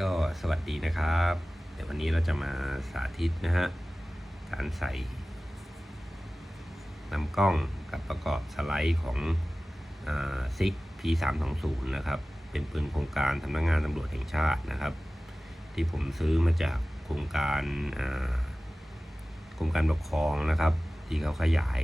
ก็สวัสดีนะครับเดี๋ยววันนี้เราจะมาสาธิตนะฮะการใส่ลำกล้องกับประกอบสไลด์ของซิก P320 นะครับ เป็นปืนโครงการสำนักงานตำรวจแห่งชาตินะครับ ที่ผมซื้อมาจากโครงการอ่ากรมการปกครองนะครับ ที่เขาขยาย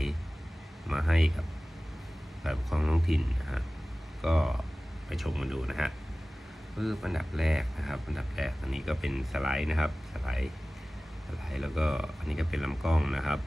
มาให้กับฝ่ายปกครองท้องถิ่นนะฮะก็ไปชมกันดูนะฮะ ปึ๊บอันดับแรกนะครับ อันดับแรกอันนี้ก็เป็นสไลด์นะครับ สไลด์สไลด์แล้วก็อันนี้ก็เป็นลำกล้องนะครับ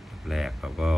อันดับแรกเราก็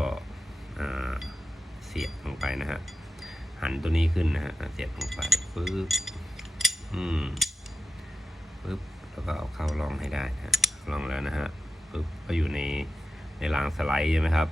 เสียบลงไปนะฮะหันตัวนี้ขึ้นนะฮะเสียบลงไปปึ๊บอืมปึ๊บแล้วก็เอาเข้าร่องให้ได้นะฮะร่องแล้วนะฮะปึ๊บก็อยู่ในในรางสไลด์ใช่ไหมครับ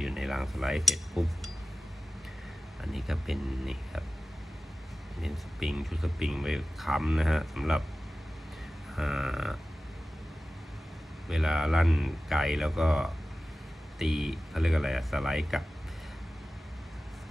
อยู่ในรางสไลด์เสร็จปุ๊บอันนี้ก็เป็นนี่ครับ เป็นสปริงชุดสปริงไว้ค้ำนะฮะสำหรับเวลาลั่นไกลแล้วก็ตีเขาเรียกอะไรสไลด์กลับ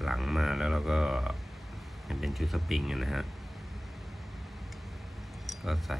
หลังมาแล้วเราก็มันเป็นชุดสปริงนะฮะ ก็ใส่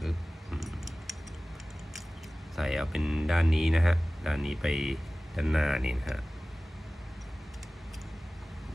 ปึ๊บใส่เอาเป็นด้านนี้นะฮะ ด้านนี้ไปด้านหน้านี่นะฮะ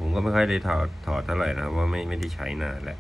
ผมก็ไม่ค่อยได้ถอดถอดเท่าไหร่นะครับว่าไม่ไม่ได้ใช้นานแล้ว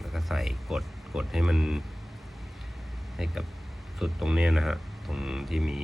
แล้วก็ใส่กดกดให้มัน ให้กับสุดตรงเนี้ยนะฮะ ตรงที่มี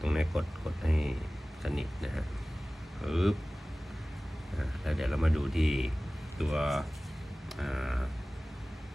ตรงนี้กดกดให้สนิทนะฮะปึ๊บแล้วเดี๋ยวเรามาดูที่ตัว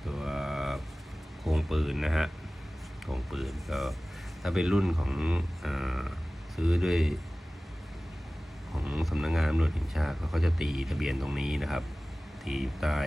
ตัวโครงปืนนะฮะโครงปืนก็ ถ้าเป็นรุ่นของอซื้อด้วย ของสำนักงานตำรวจแห่งชาติเขาจะตีทะเบียนตรงนี้นะครับที่อยู่ใต้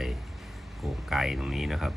โกงไกตรงนี้นะครับ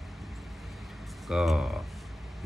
ก็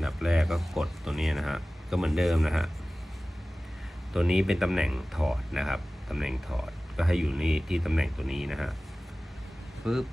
ดับแรกก็กดตัวนี้นะฮะก็เหมือนเดิมนะฮะตัวนี้เป็นตำแหน่งถอดนะครับตำแหน่งถอดก็ให้อยู่นี่ที่ตำแหน่งตัวนี้นะฮะปึ๊บ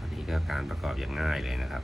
อันนี้ก็การประกอบอย่างง่ายเลยนะครับ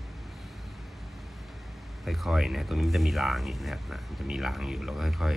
ค่อยๆนะตรงนี้มันจะมีรางอยู่นะครับนะมันจะมีรางอยู่เราก็ค่อย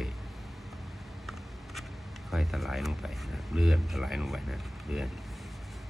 ๆค่อยสไลด์ลงไปนะเลื่อนสไลด์ลงไปนะเลื่อน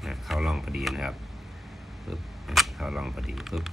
นะเข้าร่องพอดีนะครับปึ๊บเข้าร่องพอดีปึ๊บ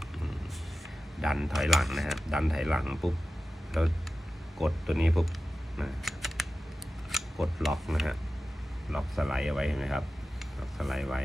ดันถอยหลังนะฮะดันถอยหลังปุ๊บแล้วกดตัวนี้ปุ๊บนะกดล็อกนะฮะล็อกสไลด์เอาไว้เห็นไหมครับล็อกสไลด์ไว้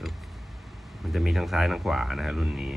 ปึ๊บมันจะมีทั้งซ้ายทั้งขวานะฮะรุ่นนี้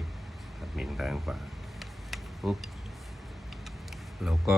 ครับมีทางซ้ายทางขวาปุ๊บแล้วก็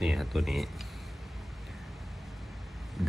นี่ฮะตัวนี้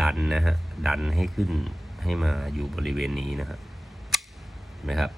ดันนะฮะ ดันให้ขึ้นให้มาอยู่บริเวณนี้นะฮะเห็นไหมครับ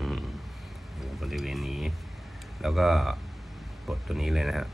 อืมอยู่บริเวณนี้ แล้วก็กดตัวนี้เลยนะฮะ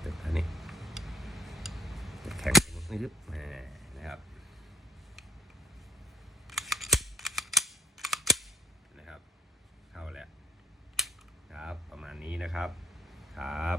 เปิดท่านี้แข็งนี่รึบครับ นะครับ เข้าแล้วครับ ประมาณนี้ นะครับ ครับ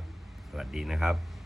สวัสดีนะครับ